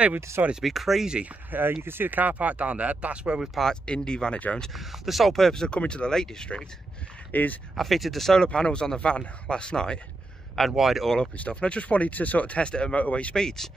Hey, we've decided to be crazy. Uh, you can see the car park down there. That's where we've parked Indy Vanna Jones. The sole purpose of coming to the Lake District is I fitted the solar panels on the van last night and wired it all up and stuff. And I just wanted to sort of test it at motorway speeds.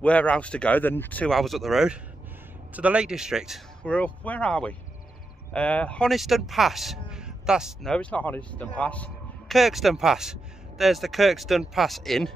Where else to go than two hours up the road to the Lake District. We're all, where are we? Uh, Honister Pass. That's, no, it's not Honister Pass. Kirkstone Pass. There's the Kirkstone Pass Inn.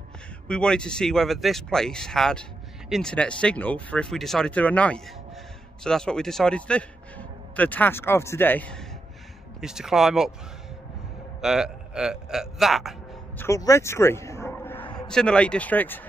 We wanted to see whether this place had internet signal for if we decided to do a night. So that's what we decided to do. The task of today is to climb up uh, uh, uh, that. It's called Red Scree. It's in the Lake District.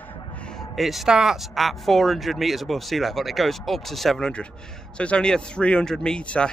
It starts at 400 meters above sea level and it goes up to 700. So it's only a 300 meter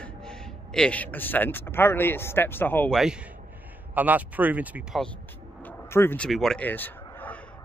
ish ascent. Apparently it steps the whole way and that's proven to be proven to be what it is.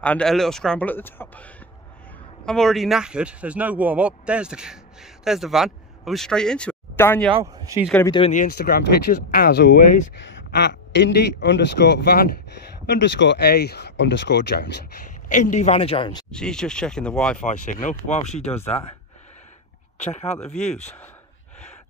And a little scramble at the top. I'm already knackered. There's no warm up. There's the, there's the van. I was straight into it. Danielle, she's going to be doing the Instagram pictures as always at Indy underscore van underscore A underscore Jones. Indy Vanna Jones. She's just checking the Wi-Fi signal. While she does that, check out the views.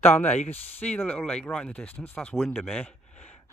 Down there, you can see the little lake right in the distance. That's Windermere.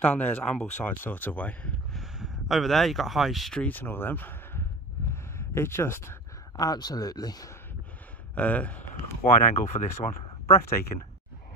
Down there's Ambleside sort of way. Over there, you've got High Street and all them. It's just absolutely. Uh, wide angle for this one. Breathtaking.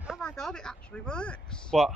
Oh my god it actually works. What?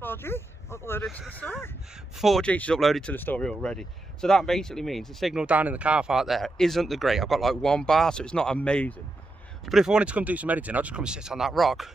4g uploaded to the story 4g is uploaded to the story already. So that basically means the signal down in the car park there isn't the great. I've got like one bar so it's not amazing. But if i wanted to come do some editing i'll just come and sit on that rock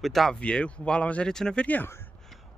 with that view while i was editing a video.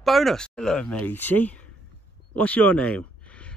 Bonus! Hello matey. What's your name?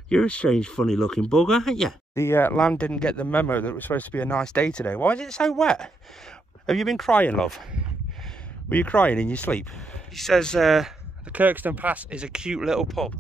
You're a strange funny looking bugger aren't you the uh, land didn't get the memo that it was supposed to be a nice day today. Why is it so wet? Have you been crying, love? Were you crying in your sleep? He says uh, the Kirkstone Pass is a cute little pub.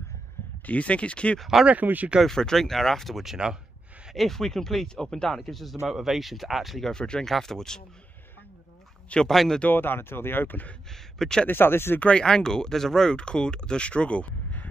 Do you think it's cute? I reckon we should go for a drink there afterwards, you know. If we complete up and down, it gives us the motivation to actually go for a drink afterwards. She'll bang the door down until they open. But check this out, this is a great angle. There's a road called The Struggle.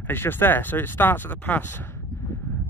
It's just there, so it starts at the pass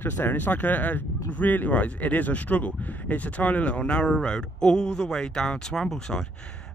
just there and it's like a, a really right it is a struggle. It's a tiny little narrow road all the way down to ambleside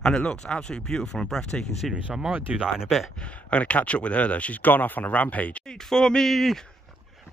and it looks absolutely beautiful and breathtaking scenery so i might do that in a bit. I'm to catch up with her though. She's gone off on a rampage. Wait for me!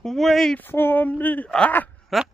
Wait for me! Ah, ah,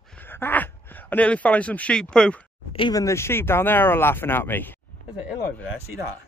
ah. i nearly fell in some sheep poo. Even the sheep down there are laughing at me. There's a hill over there see that?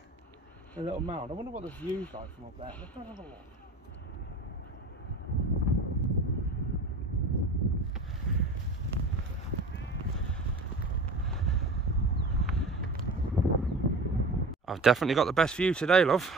A little mound. I wonder what the view's like from up there let's have a look I've definitely got the best view today, love.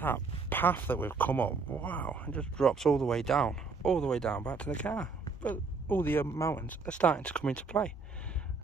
That path that we've come up, wow, it just drops all the way down, all the way down back to the car. But all the uh, mountains are starting to come into play.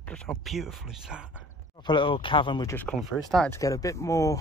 Just how beautiful is that? Up a little cavern we've just come through, it's starting to get a bit more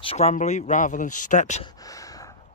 scrambly rather than steps.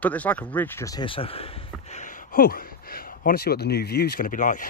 But there's like a ridge just here, so, oh, I want to see what the new view is going to be like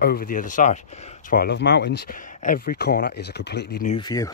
over the other side. That's why I love mountains. Every corner is a completely new view.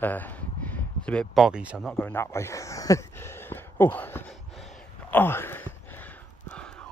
Uh, it's a bit boggy, so I'm not going that way. oh, oh,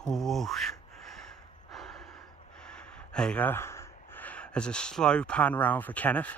whoosh. There you go. There's a slow pan round for Kenneth.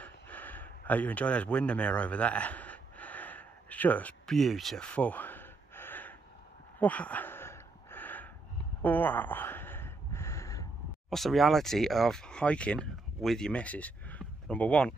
Hope you enjoy. There's Windermere over there. It's just beautiful. Wow. Wow. What's the reality of hiking with your missus? Number one,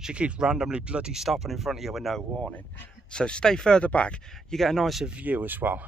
she keeps randomly bloody stopping in front of you with no warning. So stay further back, you get a nicer view as well.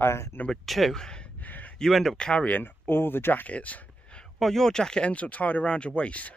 Uh, number two, you end up carrying all the jackets. Well, your jacket ends up tied around your waist.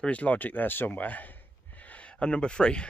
There is logic there somewhere. And number three,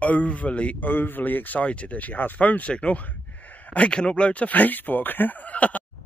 overly, overly excited that she has phone signal and can upload to Facebook.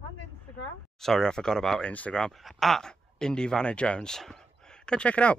And Instagram. Sorry, I forgot about Instagram. At Indy Vanna Jones. Go check it out.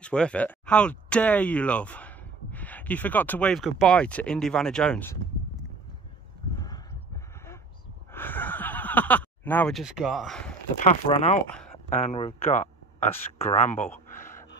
It's worth it. How dare you, love? You forgot to wave goodbye to Indy Vanna Jones. now we just got the path run out and we've got a scramble.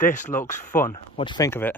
This looks fun. What do you think of it?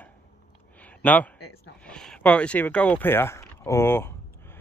No? It's not fun. Well, it's either go up here or...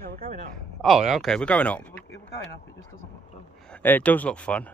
No, we're going up. Oh, okay, we're going up. We're, going up, it just doesn't look fun. It does look fun.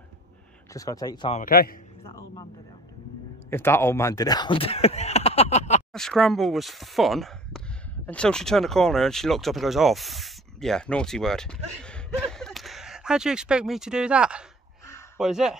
Just gotta take your time, okay? Is that old man video? If that old man did it, I'll do it. A scramble was fun until she turned the corner and she looked up and goes, oh, f yeah, naughty word. How do you expect me to do that? What is it?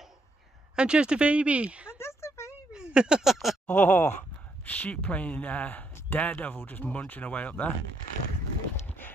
I'm just a baby. I'm just a baby. Oh, sheep playing uh, Daredevil just munching away up there.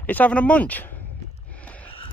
It's having a munch.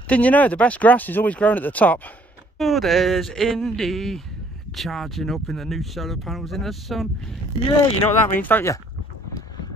Didn't you know the best grass is always grown at the top? Oh, there's Indy charging up in the new solar panels in the sun. Yeah, you know what that means, don't you?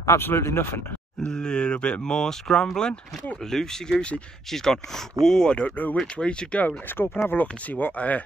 Absolutely nothing. A little bit more scrambling. Oh, loosey goosey. She's gone, oh, I don't know which way to go. Let's go up and have a look and see what uh,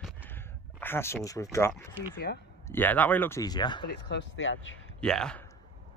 hassles we've got. It's easier, Yeah, that way looks easier. but it's close to the edge. Yeah.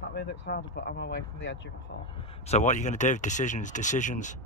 That way looks harder, but I'm away from the edge of the fall. So what are you going to do? Decisions, decisions.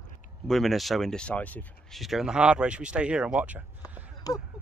Women are so indecisive. She's going the hard way. Should we stay here and watch her?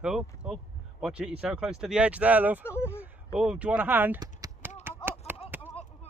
oh, oh, watch it. You're so close to the edge there, love. Oh, do you want a hand?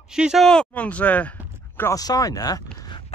She's up. Someone's uh, got a sign there.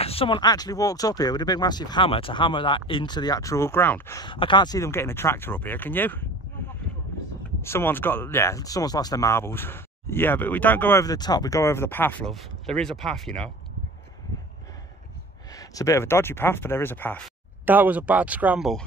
Someone actually walked up here with a big massive hammer to hammer that into the actual ground. I can't see them getting a tractor up here, can you? Someone's got, yeah, someone's lost their marbles. Yeah, but we don't go over the top, we go over the path, love. There is a path, you know. It's a bit of a dodgy path, but there is a path. That was a bad scramble.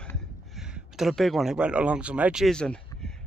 Did a big one. It went along some edges and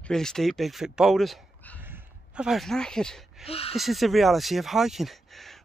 really steep, big, thick boulders. I'm about knackered. This is the reality of hiking.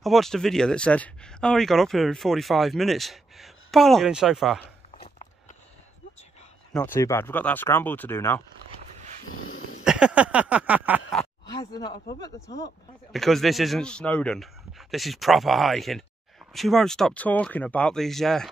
I watched a video that said, oh, he got up here in 45 minutes. Bollock. Feeling so far? Not too bad. Not too bad. We've got that scramble to do now. Why is there not a pub at the top? Why is it because this isn't? Snowdon. This is proper hiking. She won't stop talking about these, uh,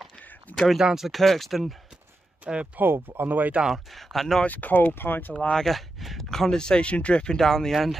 going down to the Kirkstone uh, pub on the way down. That nice cold pint of lager, condensation dripping down the end.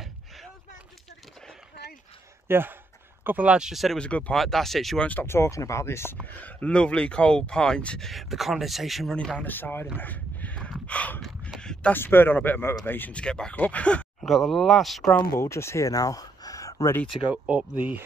Yeah, a couple of lads just said it was a good pint. That's it. She won't stop talking about this lovely cold pint, the condensation running down the side, and that spurred on a bit of motivation to get back up. I've got the last scramble just here now, ready to go up the.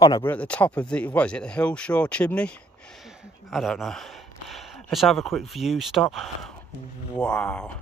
Oh no, we're at the top of the. What is it? The Hillshore chimney? I don't know. Let's have a quick view stop. Wow.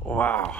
Wow.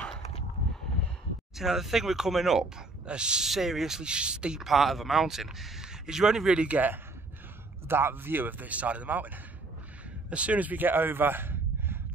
So now the thing we're coming up, a seriously steep part of a mountain, is you only really get that view of this side of the mountain. As soon as we get over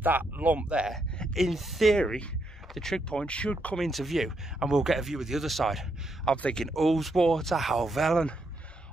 that lump there, in theory, the trig point should come into view and we'll get a view of the other side. I'm thinking Ullswater, Helvellyn.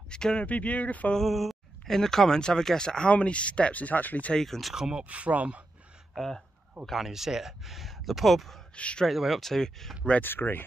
It's gonna be beautiful. In the comments, have a guess at how many steps it's actually taken to come up from, uh, oh, we can't even see it, the pub straight the way up to Red Scree.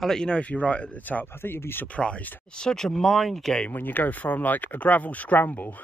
I'll let you know if you're right at the top. I think you'll be surprised. It's such a mind game when you go from like a gravel scramble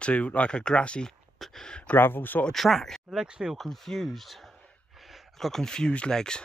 to like a grassy gravel sort of track. My legs feel confused. I've got confused legs.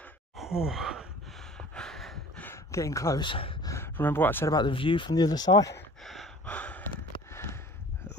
Oh. Getting close. Remember what I said about the view from the other side?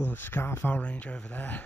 Oh, the range over there.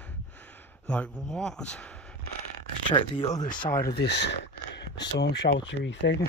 Like what? Let's check the other side of this storm sheltery thing.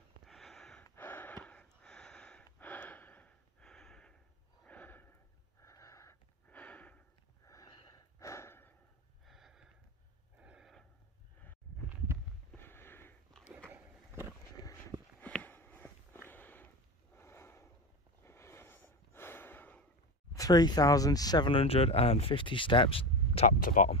Three thousand seven hundred and fifty steps, top to bottom.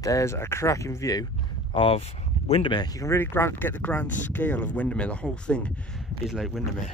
There's a cracking view of Windermere. You can really grand, get the grand scale of Windermere. The whole thing is Lake Windermere.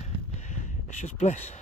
It's just bliss.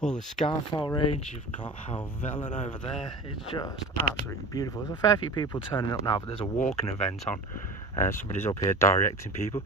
All the Scafell range, you've got Helvellyn over there. It's just absolutely beautiful. There's a fair few people turning up now, but there's a walking event on. Uh, somebody's up here directing people.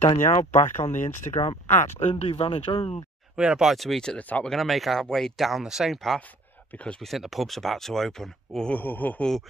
Danielle back on the Instagram at Indy Vanna Jones. We had a bite to eat at the top. We're going to make our way down the same path because we think the pub's about to open. Ooh,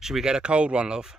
should we get a cold one, love?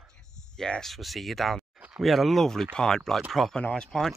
Yes, we'll see you down. We had a lovely pint, like proper nice pint.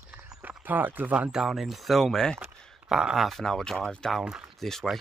Parked the van down in Thirlmere, about half an hour drive down this way.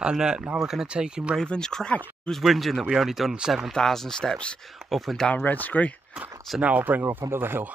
And uh, now we're going to take in Ravens Crag. It was whinging that we only done 7,000 steps up and down Red Scree. So now I'll bring her up another hill.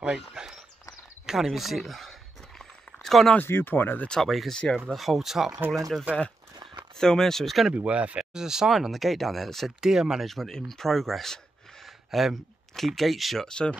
I mean, can't even see it. It's got a nice viewpoint at the top where you can see over the whole top, whole end of uh, Thirlmere, so it's going to be worth it. There's a sign on the gate down there that said deer management in progress. um, keep gates shut. So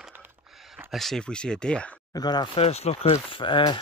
let's see if we see a deer. We've got our first look of uh,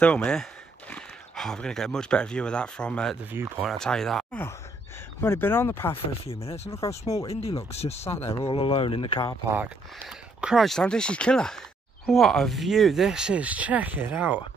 Thirlmere. Oh, we're going to get a much better view of that from uh, the viewpoint, I'll tell you that. Oh, I've only been on the path for a few minutes and look how small Indy looks, just sat there all alone in the car park. Christ, Sam, this is killer. What a view this is, check it out.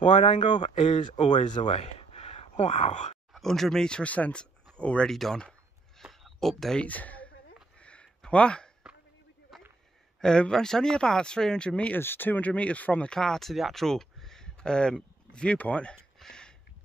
Wide angle is always the way. Wow. 100 metre ascent already done. Update. What? Uh, it's only about 300 metres, 200 metres from the car to the actual um, viewpoint.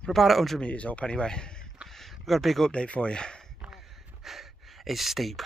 We're about 100 metres up anyway. We've got a big update for you. It's steep.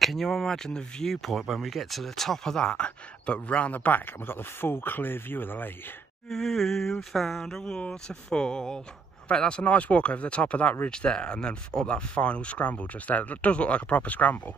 Can you imagine the viewpoint when we get to the top of that, but round the back and we've got the full clear view of the lake? Ooh, found a waterfall. Bet that's a nice walk over the top of that ridge there and then up that final scramble just there. It does look like a proper scramble.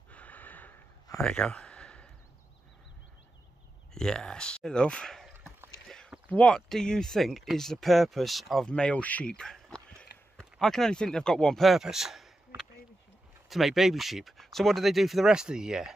There you go. Yes. Hey love, what do you think is the purpose of male sheep? I can only think they've got one purpose. To make baby sheep. So what do they do for the rest of the year?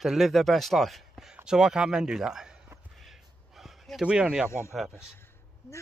To live their best life. So why can't men do that? Do we only have one purpose? No,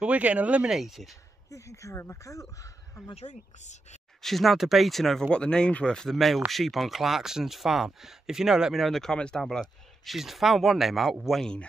But we're getting eliminated. you can carry my coat and my drinks. She's now debating over what the names were for the male sheep on Clarkson's farm. If you know, let me know in the comments down below. She's found one name out, Wayne.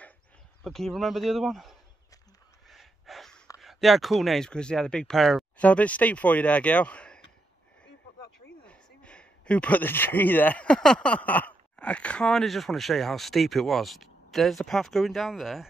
But can you remember the other one? They had cool names because they had a big pair of... Is that a bit steep for you there, girl? You put that tree there, see what Who put the tree there? I kind of just want to show you how steep it was. There's the path going down there.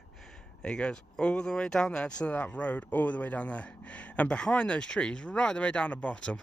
It goes all the way down there to that road, all the way down there. And behind those trees, right the way down the bottom,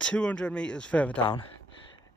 200 metres further down,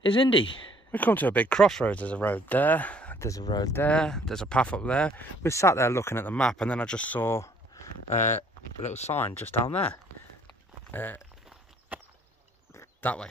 is Indy. We come to a big crossroads. There's a road there, there's a road there, there's a path up there. We sat there looking at the map and then I just saw uh, a little sign just down there. Uh, that way.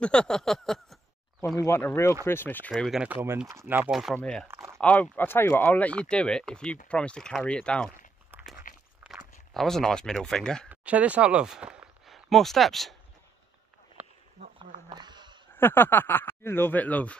when we want a real Christmas tree, we're going to come and nab one from here. I'll, I'll tell you what, I'll let you do it if you promise to carry it down. That was a nice middle finger. Check this out, love. More steps. not through the net. You love it, love.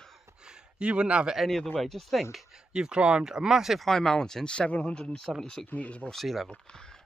You wouldn't have it any other way. Just think, you've climbed a massive high mountain, 776 metres above sea level.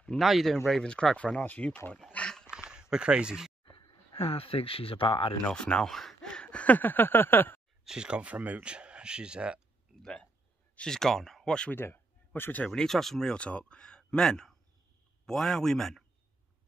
Now you're doing Ravens Crag for a nice viewpoint. We're crazy. I think she's about had enough now. she's gone for a mooch. She's uh, there. She's gone. What should we do? What should we do? We need to have some real talk. Men, why are we men?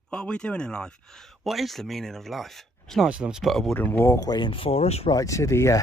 What are we doing in life? What is the meaning of life? It's nice of them to put a wooden walkway in for us, right to the uh,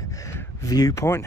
viewpoint.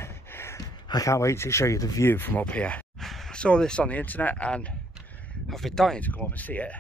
I can't wait to show you the view from up here. I saw this on the internet and I've been dying to come up and see it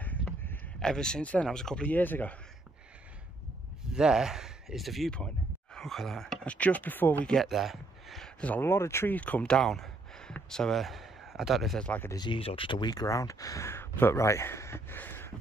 ever since then. That was a couple of years ago. There is the viewpoint. Look at that. That's just before we get there. There's a lot of trees come down. So uh, I don't know if there's like a disease or just a weak ground. But right,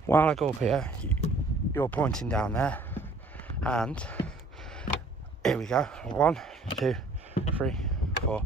while I go up here, you're pointing down there. And here we go. One, two, three, four,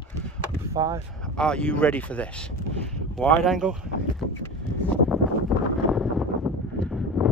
five. Are you ready for this? Wide angle.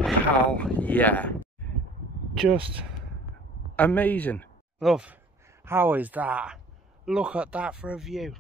Hell yeah. Just amazing. Love, how is that? Look at that for a view.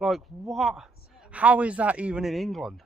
Like, what? How is that even in England?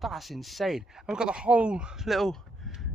That's insane. We've got the whole little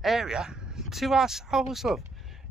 area to ourselves, love.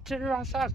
To ourselves.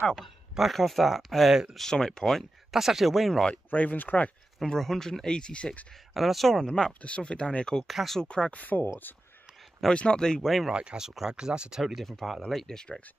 Wow. Back off that uh, summit point. That's actually a Wainwright, Ravens Crag, number 186. And then I saw on the map there's something down here called Castle Crag Fort. Now, it's not the Wainwright Castle Crag because that's a totally different part of the Lake District.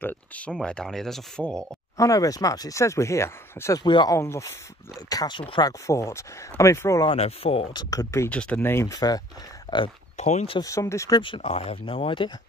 But somewhere down here there's a fort. I know where's maps. It says we're here. It says we are on the Castle Crag Fort. I mean, for all I know, fort could be just a name for a point of some description. I have no idea.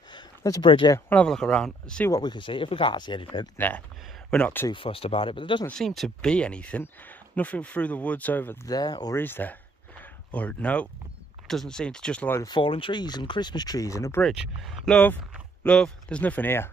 There's a bridge here. We'll have a look around, see what we can see. If we can't see anything, nah, we're not too fussed about it. But there doesn't seem to be anything. Nothing through the woods over there, or is there? Or no, doesn't seem to just a load of fallen trees and Christmas trees and a bridge. Love, love, there's nothing here.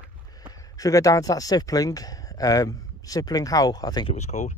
Should we go down to that Sipling, um, Sipling Howe, I think it was called,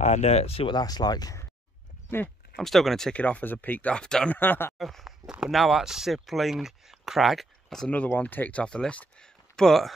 and uh, see what that's like. Yeah, I'm still going to tick it off as a peak that I've done. We're now at Sipling Crag. That's another one ticked off the list. But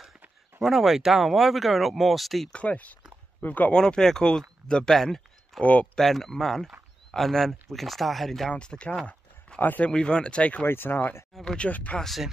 we're on our way down. Why are we going up more steep cliffs? We've got one up here called the Ben or Ben Man, and then we can start heading down to the car. I think we've earned a takeaway tonight. We're just passing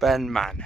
Ben Man.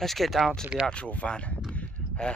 Let's get down to the actual van. Uh,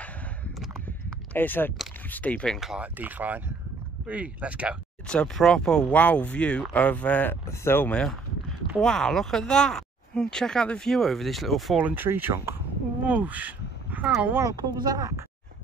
it's a steep incline, decline. Whee, let's go. It's a proper wow view of uh, Thirlmere. Wow, look at that. And check out the view over this little fallen tree trunk. Whoosh. How well cool was that?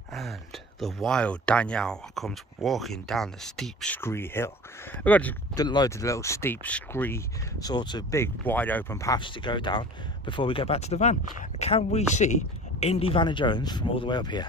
And the wild Danielle comes walking down the steep scree hill. We've got loads of little steep scree, sort of big wide open paths to go down before we get back to the van. Can we see Indy Vanna Jones from all the way up here?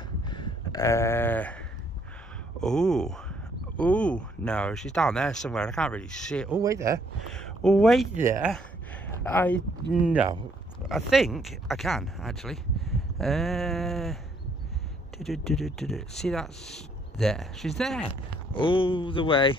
Uh, oh, oh, no, she's down there somewhere. I can't really see it. Oh, wait there. Oh, wait there. I, no, I think I can actually. Uh, see that's there. She's there. All the way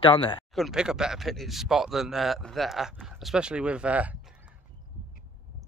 down there. Couldn't pick a better picnic spot than uh, there, especially with uh,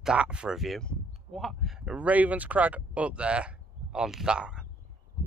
that for a view. What? Ravens Crag up there on that.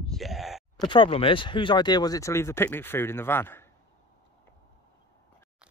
Yeah. The problem is, whose idea was it to leave the picnic food in the van?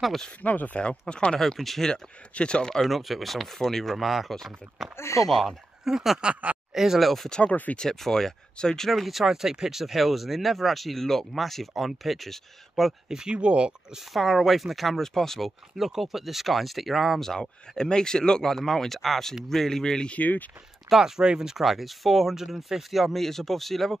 That was that was a fail. I was kind of hoping she'd she'd sort of own up to it with some funny remark or something. Come on. Here's a little photography tip for you. So do you know when you try to take pictures of hills and they never actually look massive on pictures? Well, if you walk as far away from the camera as possible, look up at the sky and stick your arms out, it makes it look like the mountain's actually really, really huge. That's Ravens Crag. It's 450 odd metres above sea level.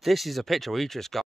This is a picture we just got.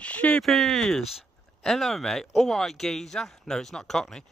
Sheepies! Hello, mate. All right, geezer. No, it's not Cockney.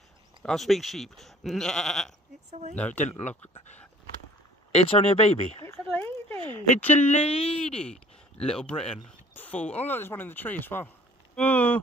I'll speak sheep. It's a lady. No, it didn't look. It's only a baby. It's a lady. It's a lady. Little Britain. Full. Oh, look, there's one in the tree as well. Oh,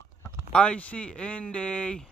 I see Indy.